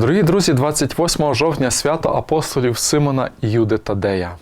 Дорогі друзі, 28 жовтня свято апостолів Симона і Юди Тадея.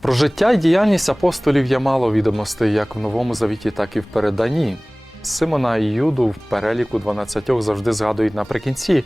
Про життя і діяльність апостолів є мало відомостей як в Новому Завіті, так і в переданні. Симона і Юду в переліку 12 завжди згадують наприкінці,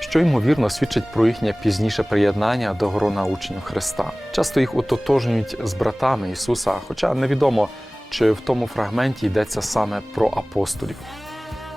що ймовірно свідчить про їхнє пізніше приєднання до грона учнів Христа. Часто їх ототожнюють з братами Ісуса, хоча невідомо, чи в тому фрагменті йдеться саме про апостолів.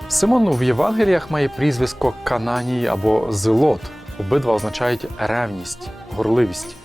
Симон в Євангеліях має прізвисько Кананій або Зилот. Обидва означають ревність, горливість.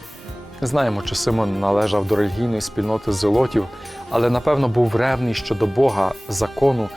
Не знаємо, чи Симон належав до релігійної спільноти зелотів, але напевно був ревний щодо Бога, закону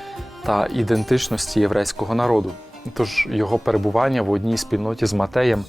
та ідентичності єврейського народу. Тож його перебування в одній спільноті з Матеєм,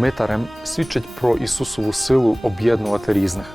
митарем, свідчить про Ісусову силу об'єднувати різних.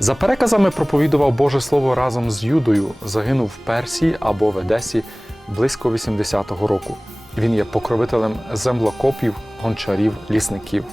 За переказами проповідував Боже Слово разом з Юдою, загинув в Персії або в Едесі близько 80-го року. Він є покровителем землокопів, гончарів, лісників.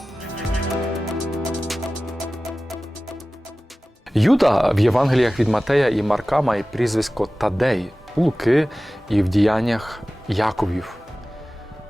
Юда в Євангеліях від Матея і Марка має прізвисько Тадей у Луки і в діяннях Яковів.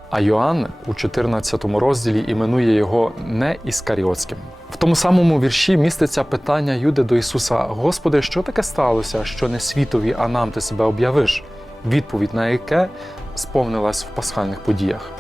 А Йоанн у 14 розділі іменує його не Іскаріотським. В тому самому вірші міститься питання Юди до Ісуса: Господи, що таке сталося, що не світові, а нам ти себе об'явиш? Відповідь на яке сповнилась в пасхальних подіях.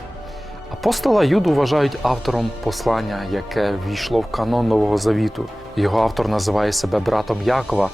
Апостола Юду вважають автором послання, яке війшло в канон Нового Завіту. Його автор називає себе братом Якова,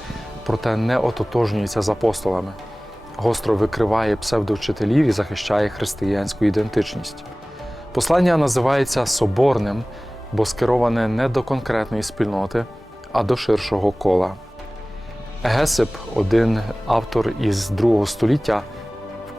проте не ототожнюється з апостолами. Гостро викриває псевдовчителів і захищає християнську ідентичність. Послання називається соборним, бо скероване не до конкретної спільноти, а до ширшого кола. Гесип, один автор із другого століття,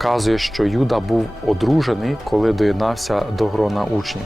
вказує, що Юда був одружений, коли доєднався до грона учнів.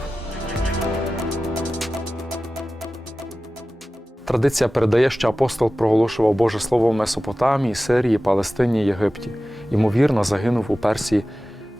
Традиція передає, що апостол проголошував Боже Слово в Месопотамії, Сирії, Палестині, Єгипті. Ймовірно, загинув у Персії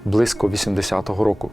близько 80-го року.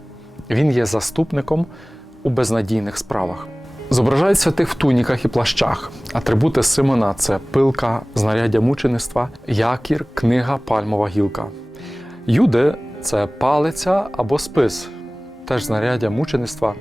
Він є заступником у безнадійних справах. Зображають святих в туніках і плащах. Атрибути Симона це пилка, знаряддя мучеництва, якір, книга, пальмова гілка. Юди це палиця або спис, теж знаряддя мучеництва,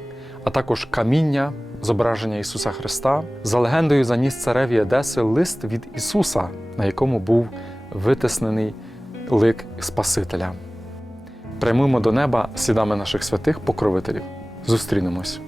а також каміння, зображення Ісуса Христа. За легендою заніс цареві Едеси лист від Ісуса, на якому був витиснений лик Спасителя. Прямуємо до неба слідами наших святих покровителів. Зустрінемось.